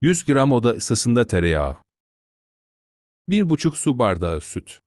100 gram oda ısısında tereyağı. 1,5 su bardağı süt.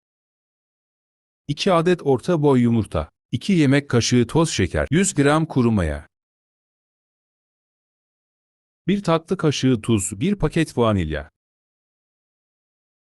2 adet orta boy yumurta. 2 yemek kaşığı toz şeker. 100 gram kuru maya. 1 tatlı kaşığı tuz. 1 paket vanilya.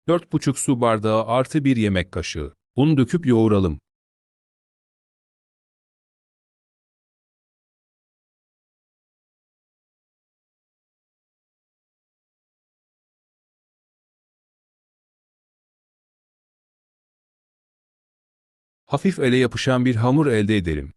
4,5 su bardağı artı 1 yemek kaşığı. Un döküp yoğuralım. Hafif ele yapışan bir hamur elde edelim.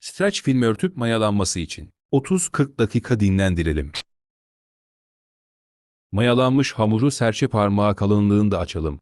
Stretch film örtüp mayalanması için 30-40 dakika dinlendirelim. Mayalanmış hamuru serçe parmağı kalınlığında açalım.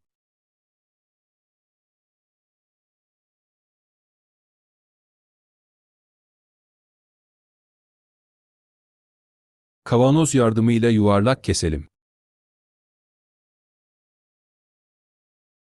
Kavanoz yardımıyla yuvarlak keselim.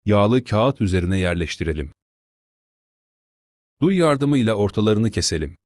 Yağlı kağıt üzerine yerleştirelim. Duy yardımıyla ortalarını keselim.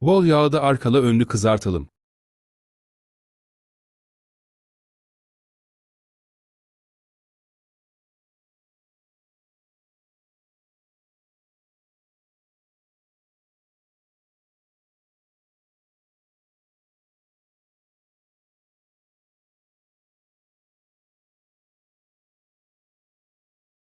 Bol yağda arkalı önlü kızartalım.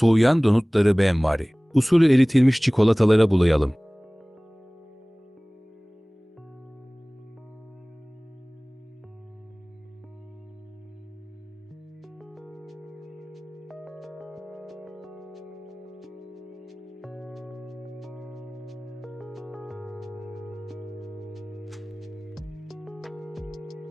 Soğuyan donutları benmari. Usulü eritilmiş çikolatalara bulayalım.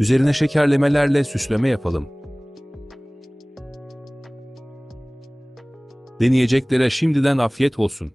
Üzerine şekerlemelerle süsleme yapalım. Deneyeceklere şimdiden afiyet olsun.